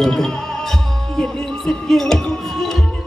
ดียวกันอย่าลืมสัญญาของข้านะ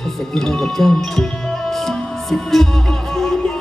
ข้าสัญญากับเจ้าสัญญากับข้านะ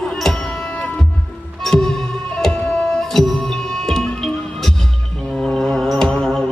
ทาง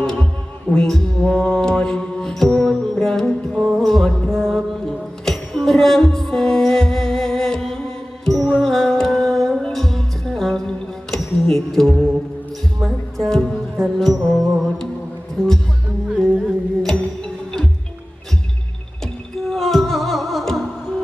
วิงวอนต้นรักโทษรำรักแฟนหวานช้ำที่จูบมัดจำตลอด กคื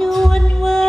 นวลไว้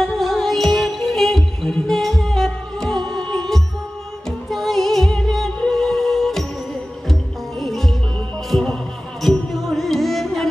แนบกายใจระรื่นไปดุล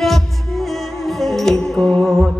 รักเธอที่โกรธ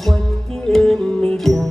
ควันยืนไม่ได้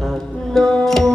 หากน้อง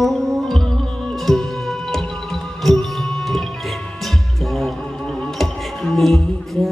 ใคร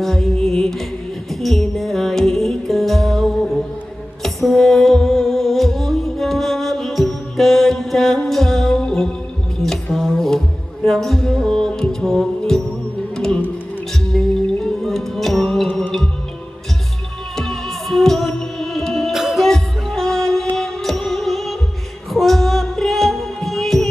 ที่ไหนกล่าสวยงามเกินจะเล่าที่เฝ้ารำโรมโชม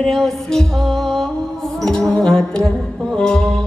เราสองสวัสดปอง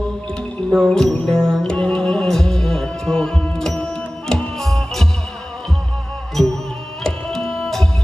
น้องนางนาชม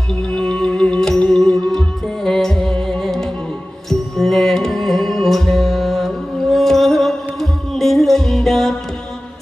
คืนแจ้งแล้วนะเดือนดับ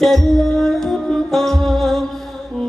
จะลับตา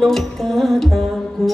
นกกาตากู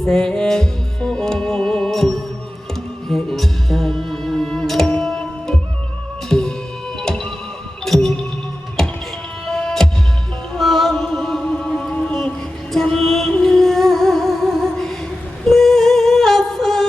แสงโฟแห่งจันทร์ต้องจำลาเมื่อฟ้า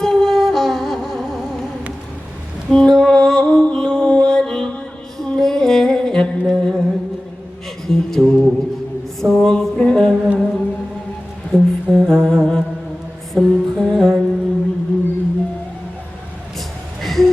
สว่างน้องนวลแนบนางที่จูบสองพระ เพื่อฝากสัมพันธ์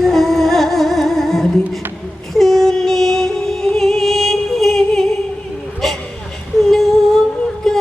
มาดิคืนนี้น้องไกล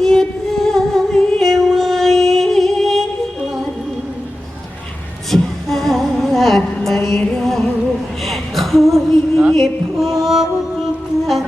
อย่าได้ไว้วันชาติใหม่เราคอยพบกัน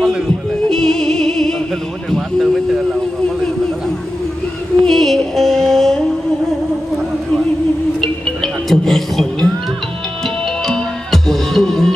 ก็ลืมไปเลยก็รู้ในวัดเติมไม่เตือนเราเราก็ลืมไปแล้วล่ะพี่เอ๋ยจงรับผลนะวันพรุ่งนี้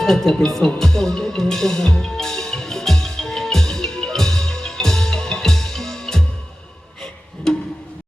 ข้าจะไปส่งเจ้าแม่เดินทา